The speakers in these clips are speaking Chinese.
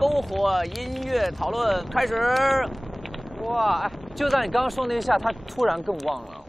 篝火音乐讨论开始。哇，哎，就在你刚刚说那一下，他突然更旺了。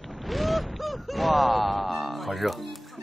哇，好热。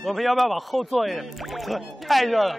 我们要不要往后坐一点？太热了。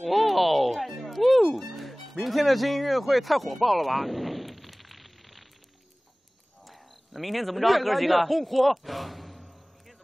哦哦，明天的这音乐会太火爆了吧？那明天怎么着，哥几个？红火，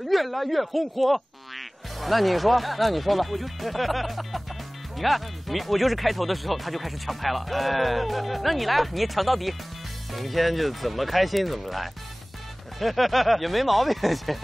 越来越红火。那你说，那你说吧。你看，明我就是开头的时候他就开始抢拍了。哎，那你来，你抢到底。明天就怎么开心怎么来。也没毛病，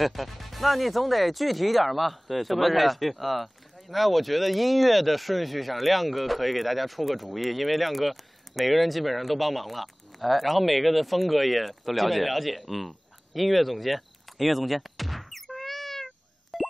那你总得具体一点嘛。对，怎么开心？啊，那我觉得音乐的顺序上，亮哥可以给大家出个主意，因为亮哥每个人基本上都帮忙了，哎，然后每个的风格也都了解了解。嗯，音乐总监，音乐总监。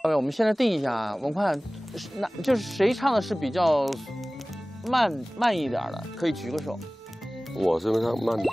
我们现在定一下啊，我们看，那就是谁唱的是比较慢慢一点的，可以举个手。我是唱慢的。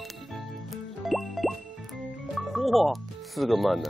哇，四个慢的，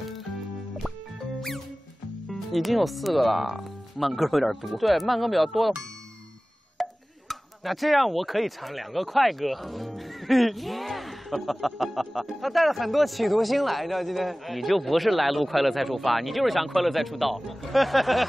已经有四个了，慢歌有点多。对，慢歌比较多的。那这样我可以唱两个快歌。他带了很多企图心来着，今天。你就不是来路快乐再出发，你就是想快乐再出道。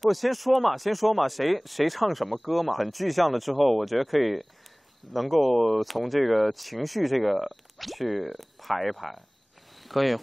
不，先说嘛，先说嘛，谁谁唱什么歌嘛，很具象的之后，我觉得可以，能够从这个情绪这个。去排一排，可以。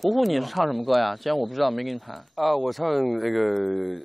胡胡，你是唱什么歌呀？既然我不知道，没给你排。啊，我唱那个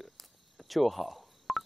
就好，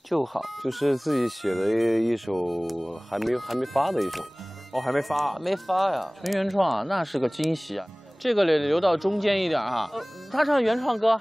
就好，就是自己写的一首还没还没发的一首。哦，还没发，没发呀，纯原创啊，那是个惊喜啊。这个得留到中间一点哈。他唱原创歌，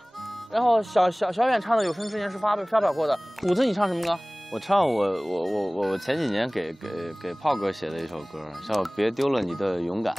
然后小小小远唱的有生之年是发发表过的。谷子，你唱什么歌？我唱我我我我我前几年给给给炮哥写的一首歌，叫《别丢了你的勇敢》。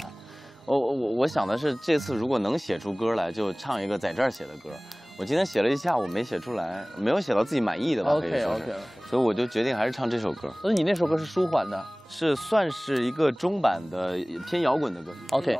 我我我想的是，这次如果能写出歌来，就唱一个在这儿写的歌。我今天写了一下午，没写出来，没有写到自己满意的吧？OK OK。所以我就决定还是唱这首歌。那你那首歌是舒缓的，是算是一个中版的偏摇滚的歌。OK。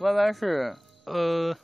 Y Y 是呃，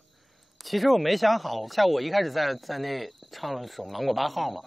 其实我没想好，像我一开始在在那唱了首《芒果八号》嘛。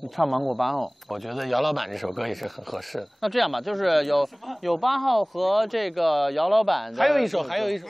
你唱芒果八号，我觉得姚老板这首歌也是很合适的。那这样吧，就是有有八号和这个姚老板，还有一首，还有一首，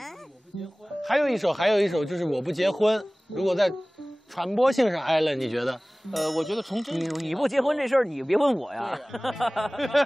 还有一首，还有一首，就是我不结婚。如果在传播性上挨了，你觉得？呃，我觉得从真你你不结婚这事儿，你别问我呀。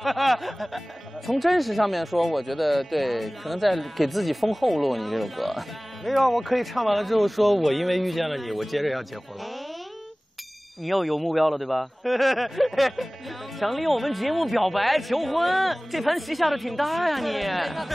从真实上面说，我觉得对，可能在给自己封后路。你这首歌，没有，我可以唱完了之后说，我因为遇见了你，我接着要结婚了。你又有目标了，对吧？想利用我们节目表白求婚，这盘棋下的挺大呀，你。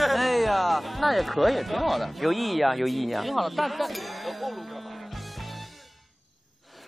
哎呀，那也可以，挺好的，有意义啊，有意义啊。挺好的，大大。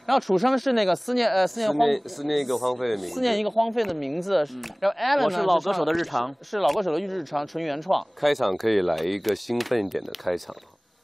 然后楚生是那个思念，呃，思念荒，思念一个荒废的名字，思念一个荒废的名字。然后 Allen 我是老歌手的日常，是老歌手的日常，纯原创。开场可以来一个兴奋一点的开场。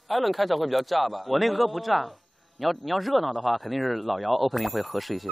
Allen 开场会比较炸吧？我那个歌不炸。你要你要热闹的话，肯定是老姚 opening 会合适一些。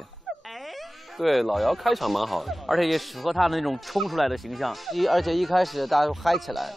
对，老姚开场蛮好的，而且也符合他的那种冲出来的形象。一而且一开始大家都嗨起来。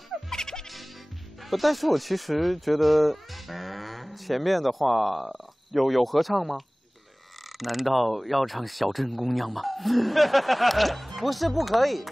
不，但是我其实觉得前面的话有有合唱吗？难道要唱《小镇姑娘》吗？不是不可以。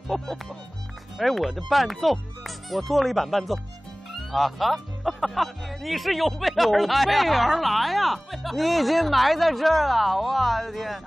哎，我的伴奏，我做了一版伴奏。啊哈！你是有备而来，有备而来呀！你已经埋在这儿了，我的天！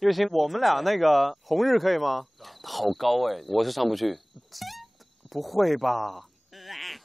月星，我们俩那个红日可以吗？好高哎，我是上不去。不会吧？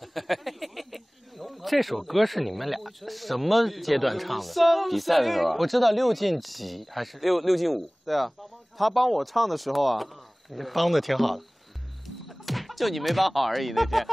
这首歌是你们俩什么阶段唱的？比赛的时候。我知道六进几还是六六进五？对啊，他帮我唱的时候啊，你帮的挺好的。就你没帮好而已那天，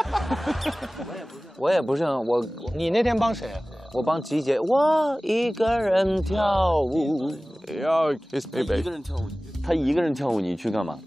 我也不是我，你那天帮谁？我帮吉杰。我一个人跳舞，要 kiss baby。一个人跳舞，他一个人跳舞，你去干嘛？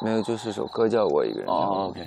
没有，就是首歌叫我一个人。哦，OK。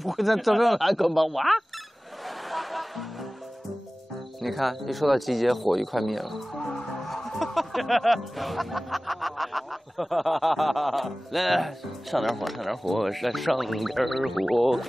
不会在这边来个吗？哇！你看，一说到集结，火就快灭了。来，上点火，上点火，上上点火。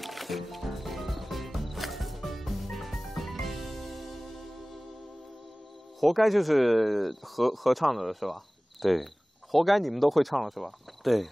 活该就是合合唱的了，是吧？对，活该你们都会唱了，是吧？对，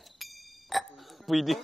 不一定。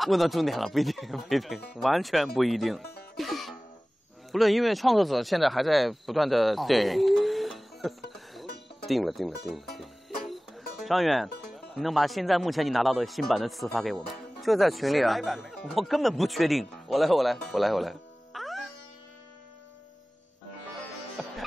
问到重点了，不一定，不一定，完全不一定。不论因为创作者现在还在不断的对，定了，定了，定了，定了。张远，你能把现在目前你拿到的新版的词发给我吗？就在群里啊。我根本不确定。我来，我来，我来，我来。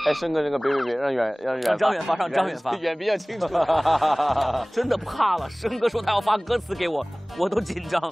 哎，申哥，那个别别别，让远让远让张远发，让张远发，远比较清楚。真的怕了，申哥说他要发歌词给我，我都紧张。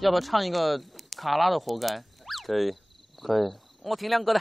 要不要唱一个卡拉的《活该》？可以，可以。我听亮哥的。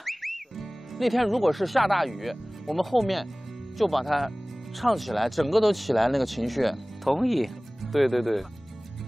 那天如果是下大雨，我们后面就把它唱起来，整个都起来那个情绪。同意。对对对。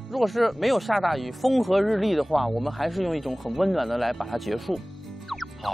如果是没有下大雨、风和日丽的话，我们还是用一种很温暖的来把它结束。好，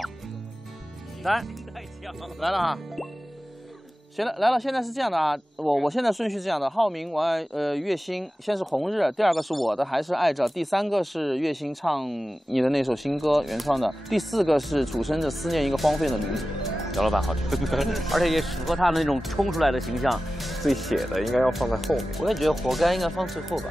来，来了啊！行了，来了。现在是这样的啊，我我现在顺序是这样的：浩明完，呃，月星，先是红日，第二个是我的还是爱着，第三个是月星唱你的那首新歌原创的，第四个是楚生的思念一个荒废的名字。姚老板好听，而且也符合他那种冲出来的形象。最写的应该要放在后面，我也觉得活该应该放最后吧。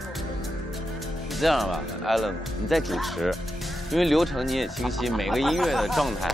这样吧，Allen，你在主持，因为流程你也清晰，每个音乐的状态，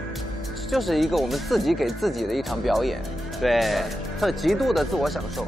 就是一个我们自己给自己的一场表演，对，它极度的自我享受，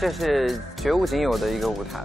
这是绝无仅有的一个舞台。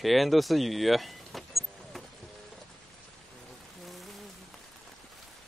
全都是雨。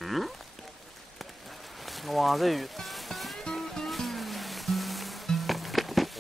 嗯？哇，这雨！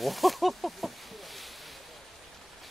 哇！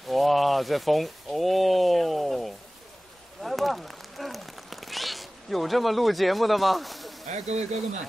哇，这风哦！来吧，有这么录节目的吗？哎，各位哥哥们，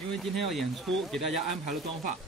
因为今天要演出，给大家安排了妆发。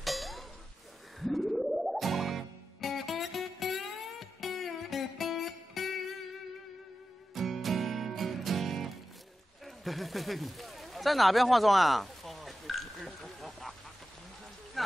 在哪边化妆啊？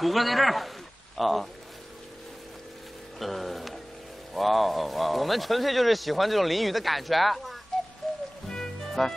虎哥在这儿。啊。呃，哇哦哇哦！我们纯粹就是喜欢这种淋雨的感觉。来。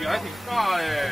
雨还挺大嘞。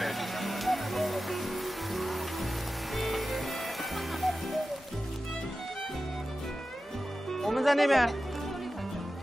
我们在那边。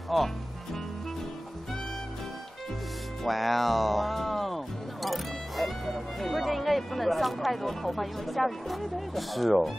哦。哇哦！估计应该也不能上太多头发，因为下雨了。是哦，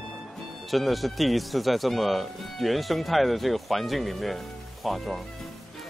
真的是第一次在这么原生态的这个环境里面化妆。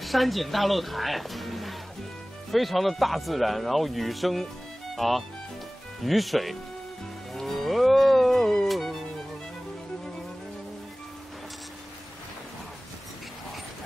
山景大露台，非常的大自然，然后雨声，啊，雨水。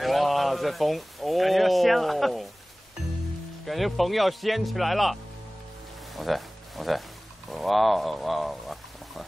哇，这风哦，感觉要掀了。感觉风要掀起来了！哇塞，哇塞，哇哦哇哦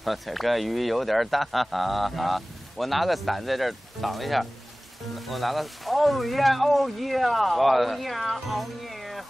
哇！这个雨有点大啊！我拿个伞在这儿挡一下，我拿个。哦耶！哦耶！哦耶！哦耶！